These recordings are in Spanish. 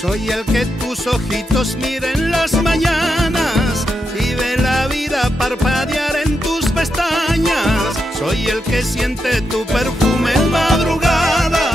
Soy el que tus ojitos miren las mañanas y ve la vida parpadear en tus pestañas. Soy el que siente tu perfume en madrugada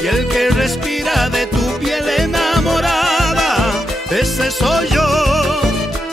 y el que respira de tu piel enamorada. Ese soy yo,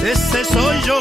ese soy yo,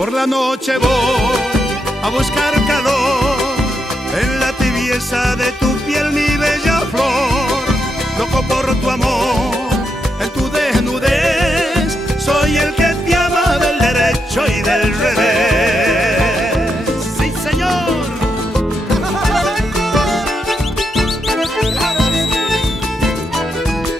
Por la noche voy a buscar calor en la tibieza de tu piel, mi bella flor. Loco por tu amor, en tu desnudez, soy el que te ama del derecho y del revés.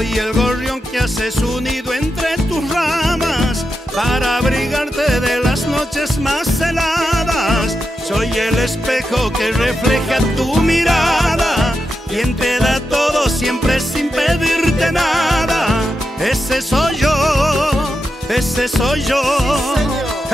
Soy el gorrión que hace su nido entre tus ramas para abrigarte de las noches más heladas. Soy el espejo que refleja tu mirada, quien te da todo siempre sin pedirte nada. Ese soy yo, ese soy yo,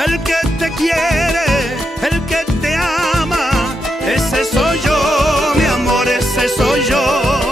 el que te quiere, el que te ama. Ese soy yo, mi amor, ese soy yo,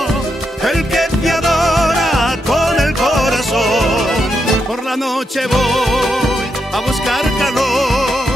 noche voy a buscar calor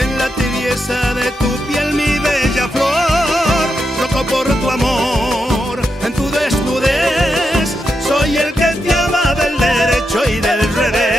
en la tibieza de tu piel, mi bella flor. Loco por tu amor, en tu desnudez, soy el que te ama del derecho y del revés.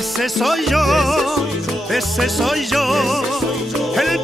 Ese soy yo, ese soy yo, el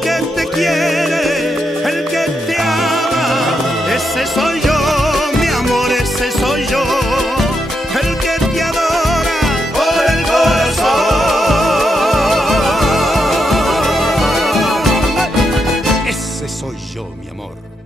yo, mi amor.